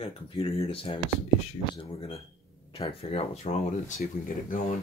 got a computer here that's having some issues and we're gonna try to figure out what's wrong with it and see if we can get it going.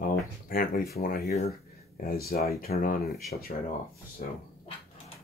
Uh, apparently from what I hear, as uh, you turn it on and it shuts right off. So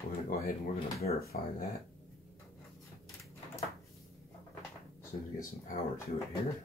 we're gonna go ahead and we're gonna verify that. As soon as we get some power to it here.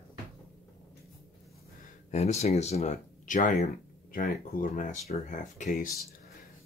And this thing is in a giant, giant Cooler Master HAF case.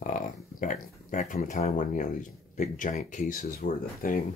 Uh, back back from a time when you know these big giant cases were the thing.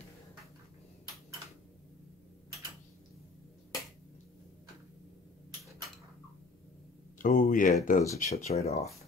Oh yeah, it does. It shuts right off.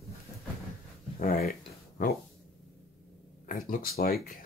All right. Oh, it looks like.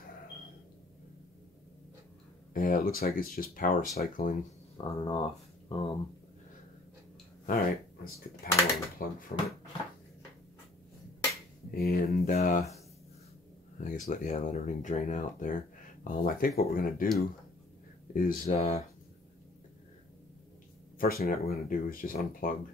Yeah, it looks like it's just power cycling on and off. Um. All right, let's get the power unplugged from it. And uh, I guess let yeah let everything drain out there. Um, I think what we're gonna do is uh, first thing that we're gonna do is just unplug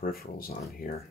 peripherals on here.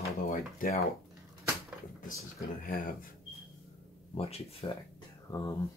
Although I doubt this is going to have much effect. Um,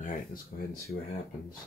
all right, let's go ahead and see what happens.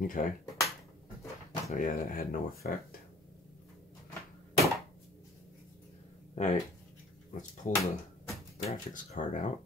Okay. So yeah, that had no effect. Alright, let's pull the graphics card out.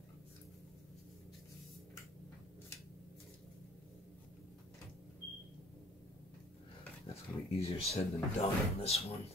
That's going to be easier said than done on this one.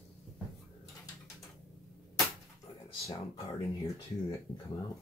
I got a sound card in here too that can come out.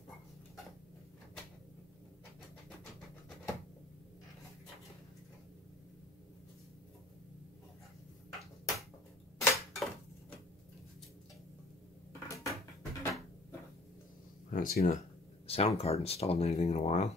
Haven't seen a sound card installed in anything in a while.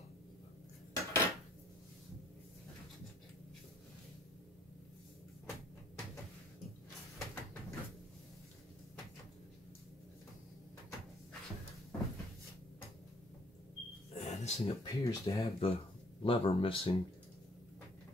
And this thing appears to have the lever missing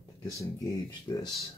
to disengage this.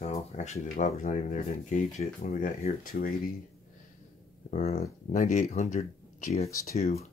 So actually the lever's not even there to engage it. What do we got here? 280 or uh, a 9800 GX2.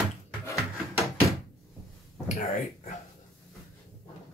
All right.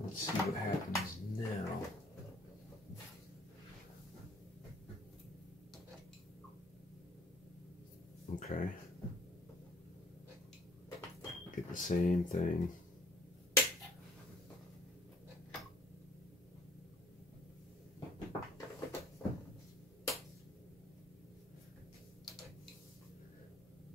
Let's see what happens now. Okay. Get the same thing.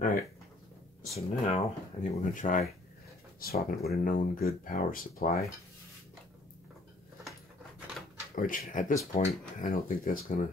Alright, so now I think we're going to try swapping it with a known good power supply. Which at this point, I don't think that's going to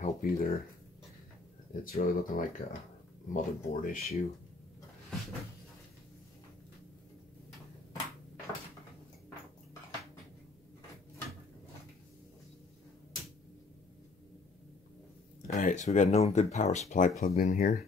help either. It's really looking like a motherboard issue. Alright, so we've got a known good power supply plugged in here.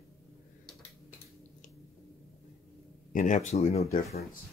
And absolutely no difference.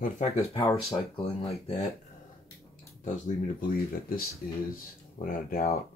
So the fact that it's power cycling like that does lead me to believe that this is, without a doubt,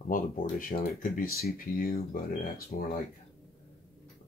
a motherboard issue. I mean, it could be CPU, but it acts more like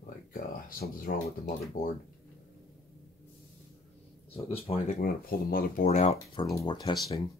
like uh, something's wrong with the motherboard. So at this point, I think we're going to pull the motherboard out for a little more testing.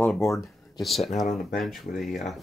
Motherboard just sitting out on the bench with a uh,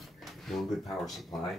no good power supply.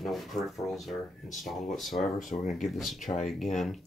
No peripherals are installed whatsoever, so we're going to give this a try again.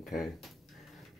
Okay,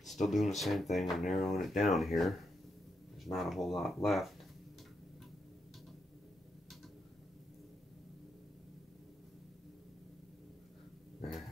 still doing the same thing. I'm narrowing it down here. There's not a whole lot left.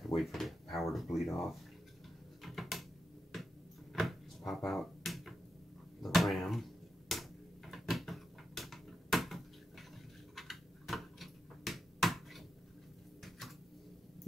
Wait for the power to bleed off. Let's pop out the RAM.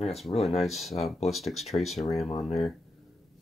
I got some really nice uh, Ballistix tracer RAM on there.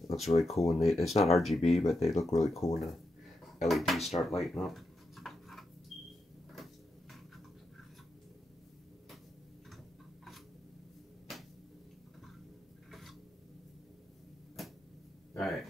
It looks really cool, and it's not RGB, but they look really cool when the LEDs start lighting up. Alright.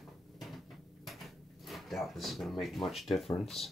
Doubt this is going to make much difference.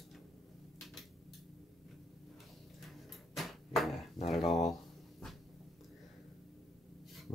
Yeah, not at all.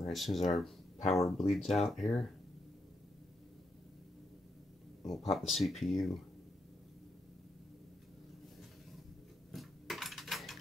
As soon as our power bleeds out here, we'll pop the CPU.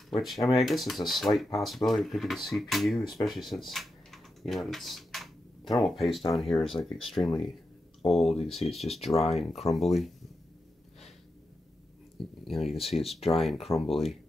Which, I mean, I guess it's a slight possibility it could be the CPU, especially since, you know, it's thermal paste on here is like extremely old. You can see it's just dry and crumbly. You know, you can see it's dry and crumbly.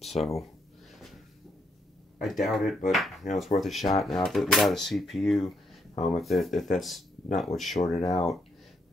So, I doubt it, but you know it's worth a shot. Now, without a CPU, um, if that if that's not what's shorted out,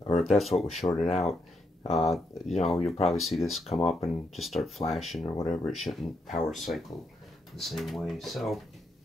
or if that's what was shorted out, uh, you know you'll probably see this come up and just start flashing or whatever. It shouldn't power cycle the same way. So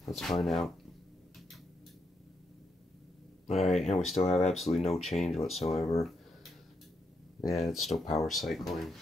let's find out. Alright, and we still have absolutely no change whatsoever. Yeah, it's still power cycling.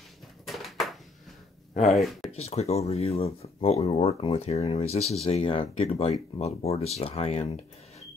Alright, just a quick overview of what we were working with here. Anyways, this is a uh, Gigabyte motherboard. This is a high-end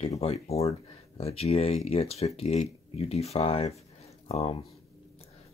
Gigabyte board. Uh, GA EX58 UD5. Um,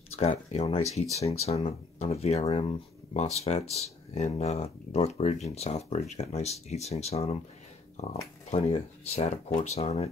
it's got you know nice heat sinks on on the VRM MOSFETs, and uh, Northbridge and Southbridge got nice heat sinks on them. Uh, plenty of SATA ports on it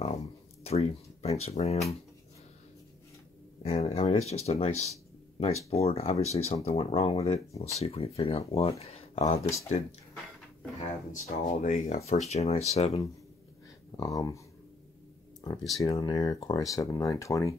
um, three banks of RAM. And I mean, it's just a nice, nice board. Obviously, something went wrong with it. We'll see if we can figure out what. Uh, this did have installed a uh, first gen i7. Um, I don't know if you see it on there, Core i7 920.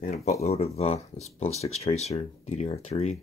And a buttload of uh, this Ballistix Tracer DDR3.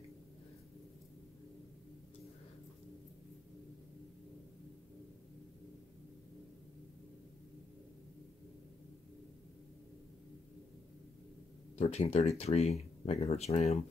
1333 megahertz RAM.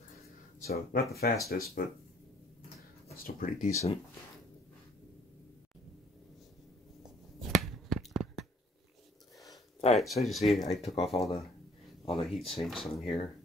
So not the fastest, but still pretty decent. Alright, so as you see, I took off all the all the heat sinks on here.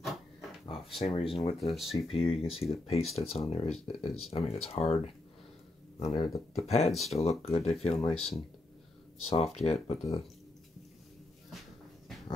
Uh, same reason with the CPU, you can see the paste that's on there is, is I mean, it's hard on there. The, the pads still look good. They feel nice and soft yet, but the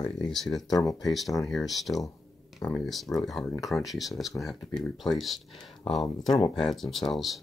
you can see the thermal paste on here is still, I mean, it's really hard and crunchy, so that's going to have to be replaced. Um, the thermal pads themselves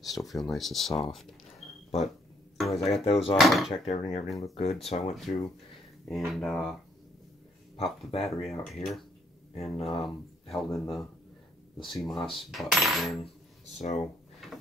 still feel nice and soft. But anyways, I got those off. I checked everything. Everything looked good. So I went through and uh, popped the battery out here and um, held in the, the CMOS button again. So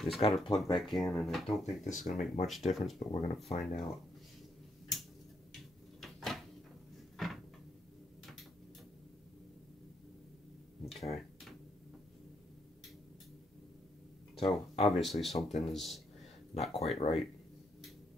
just got it plugged back in, and I don't think this is going to make much difference, but we're going to find out. Okay. So obviously something is not quite right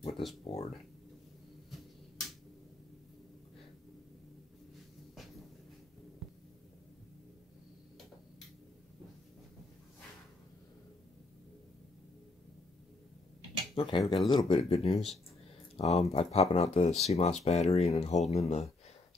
with this board. Okay, we got a little bit of good news. Um, by popping out the CMOS battery and then holding in the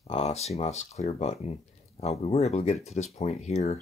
uh, CMOS clear button, uh, we were able to get it to this point here.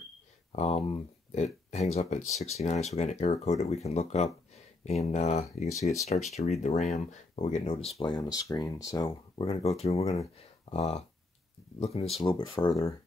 Um, it hangs up at 69, so we got an error code that we can look up. And uh, you can see it starts to read the RAM, but we get no display on the screen. So we're going to go through and we're going to uh, look into this a little bit further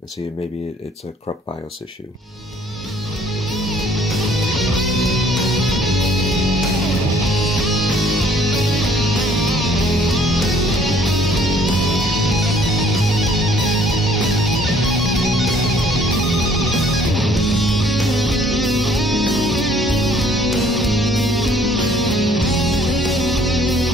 and see if maybe it's a corrupt BIOS issue.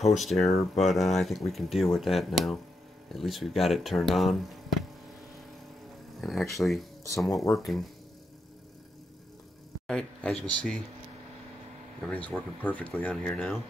Post error, but uh, I think we can deal with that now. At least we've got it turned on. And actually somewhat working. Alright, as you can see, everything's working perfectly on here now.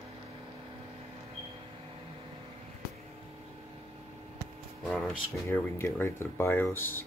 We're on our screen here, we can get right to the BIOS.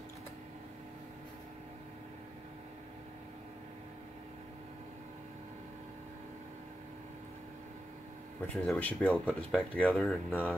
Which means that we should be able to put this back together and uh,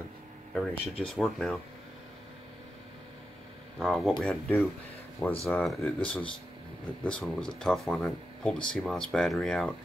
everything should just work now. Uh, what we had to do was, uh, this was, this one was a tough one. I pulled the CMOS battery out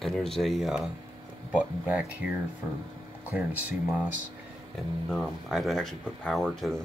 and there's a uh, button back here for clearing the CMOS and um, I had to actually put power to the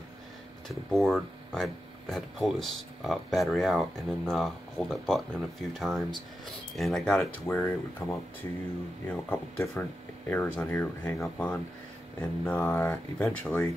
to the board. I had, to pull this uh, battery out and then uh, hold that button in a few times, and I got it to where it would come up to you know a couple different errors on here it would hang up on, and uh, eventually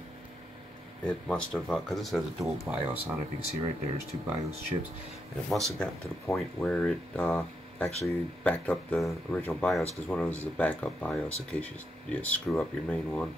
it must have because uh, it says a dual BIOS on it. You can see right there, there's two BIOS chips, and it must have gotten to the point where it uh, actually backed up the original BIOS because one of those is a backup BIOS in case you, you screw up your main one.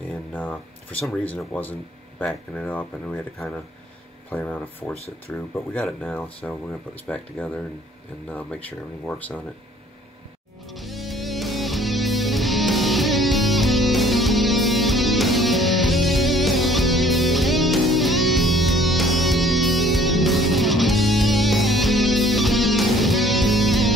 And uh, for some reason it wasn't backing it up and we had to kind of play around and force it through but we got it now so we're going to put this back together and, and uh, make sure everything works on it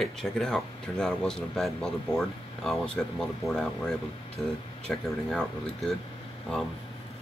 it out. Turns out it wasn't a bad motherboard. Uh, once we got the motherboard out, we were able to check everything out really good. Um,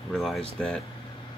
realized that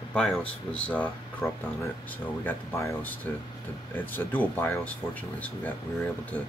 the BIOS was uh, corrupt on it, so we got the BIOS to, to, It's a dual BIOS, fortunately, so we got we were able to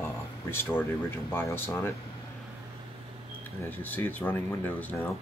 uh, restore the original BIOS on it. And as you see, it's running Windows now.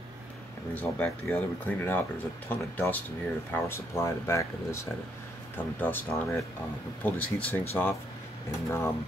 Everything's all back together. We cleaned it out. There was a ton of dust in here. The power supply, the back of this had a ton of dust on it. Uh, we pulled these heat sinks off and um,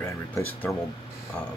I replaced the thermal uh,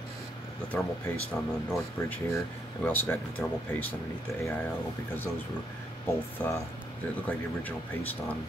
the thermal paste on the north bridge here, and we also got new thermal paste underneath the AIO because those were both uh, they look like the original paste on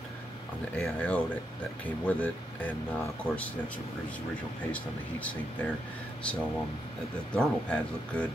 on the AIO that, that came with it, and uh, of course that's there's original paste on the heatsink there. So um, the thermal pads look good.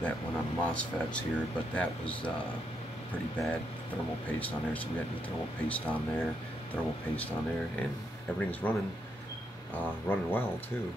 That one on the MOSFETs here, but that was uh, pretty bad thermal paste on there. So we got new thermal paste on there, thermal paste on there, and everything's running uh, running well too.